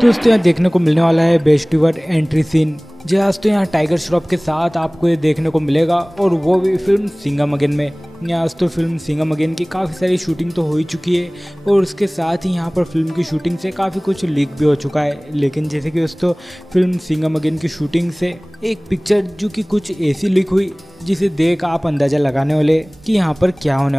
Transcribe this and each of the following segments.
दोस्तों यहाँ देखने को मिलने वाला है बेस्ट यूर एंट्री सीन। जी आज तो यहाँ टाइगर श्रॉफ के साथ आपको ये देखने को मिलेगा और वो भी फ़िल्म सिंगम अगेन में। यहाँ आज तो फ़िल्म सिंगम अगेन की काफ़ी सारी शूटिंग तो हो ही चुकी है और उसके साथ ही यहाँ पर फ़िल्म की शूटिंग से काफ़ी कुछ लीक भी हो चुका है। लेकिन जैसे कि दोस्तों, फ़िल्म सिंगम अगेन की शूटिंग से एक पिक्चर जो कि कुछ ऐसी लीक हुई, जिसे देख आप अंदाज़ा लगाने वाले कि यहाँ पर क्या होने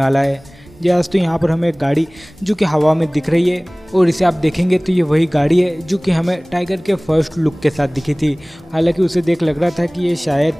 वाला है। आज तो यहाँ पर हमें एक गाड़ी जो कि हवा में दिख रही है और इसे आप देखेंगे तो ये वही गाड़ी है जो कि हमें टाइगर के फ़र्स्ट लुक के साथ दिखी थी। हालाँकि उसे देख लग रहा था कि ये शायद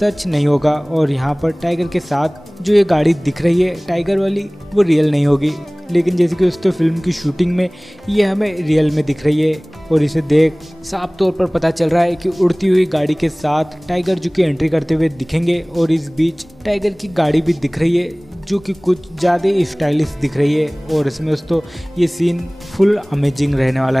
सच नहीं होगा और यहाँ पर टाइगर के साथ जो ये गाड़ी दिख रही है, टाइगर वाली, वो रियल नहीं होगी। लेकिन जैसे कि उस तो फ़िल्म की शूटिंग में ये हमें रियल में दिख रही है और इसे देख साफ़ तौर पर पता चल रहा है कि उड़ती हुई गाड़ी के साथ टाइगर जो कि एंट्री करते हुए दिखेंगे और इस बीच टाइगर की गाड़ी भी दिख रही है जो कि कुछ ज़्यादा स्टाइलिश दिख रही है और इसमें दोस्तों ये सीन फुल अमेजिंग रहने वाला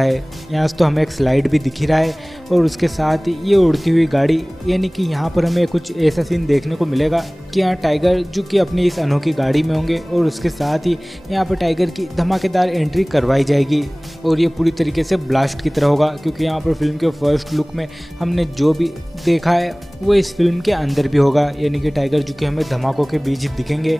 है। यहाँ दोस्तों हमें एक स्लाइड भी दिख रहा है और उसके साथ ये उड़ती हुई गाड़ी, यानी कि यहाँ पर हमें कुछ ऐसा सीन देखने को मिलेगा कि यहाँ टाइगर जो कि अपनी इस अनोखी गाड़ी में होंगे और उसके साथ ही यहाँ पर टाइगर की धमाकेदार एंट्री करवाई जाएगी। और ये पूरी तरीके से ब्लास्ट की तरह होगा, क्योंकि यहाँ पर फ़िल्म के फ़र्स्ट लुक में हमने जो भी देखा है, वो इस फ़िल्म के अंदर भी होगा, यानी कि टाइगर जो कि हमें धमाकों के बीच दिखेंगे।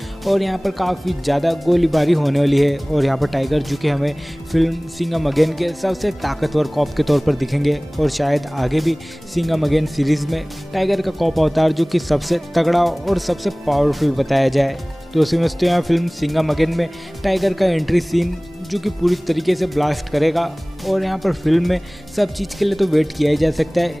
और यहाँ पर काफ़ी ज़्यादा गोलीबारी होने वाली है, और यहाँ पर टाइगर जो कि हमें फ़िल्म सिंगम अगेन के सबसे ताकतवर कॉप के तौर पर दिखेंगे, और शायद आगे भी सिंगम अगेन सीरीज़ में टाइगर का कॉप अवतार, जो कि सबसे तगड़ा और सबसे पावरफुल बताया जाए। तो उसी में तो यहाँ फ़िल्म सिंगम अगेन में टाइगर का एंट्री सीन जो कि पूरी तरीके से ब्लास्ट करेगा। और यहाँ पर फ़िल्म में सब चीज़ के लिए तो वेट किया ही जा सकता है,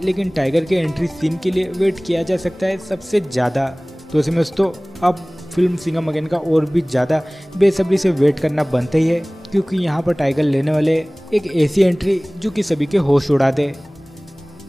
लेकिन टाइगर के एंट्री सीन के लिए वेट किया जा सकता है सबसे ज़्यादा। तो उसी में दोस्तों, अब फ़िल्म सिंगम अगेन का और भी ज़्यादा बेसब्री से वेट करना बनता ही है, क्योंकि यहाँ पर टाइगर लेने वाले एक ऐसी एंट्री जो कि सभी के होश उड़ा दे।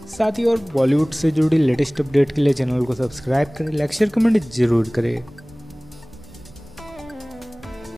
साथ ही और बॉलीवुड से जुड़ी लेटेस्ट अपडेट के लिए चैनल को सब्सक्राइब करें लाइक शेयर कमेंट ज़रूर करें।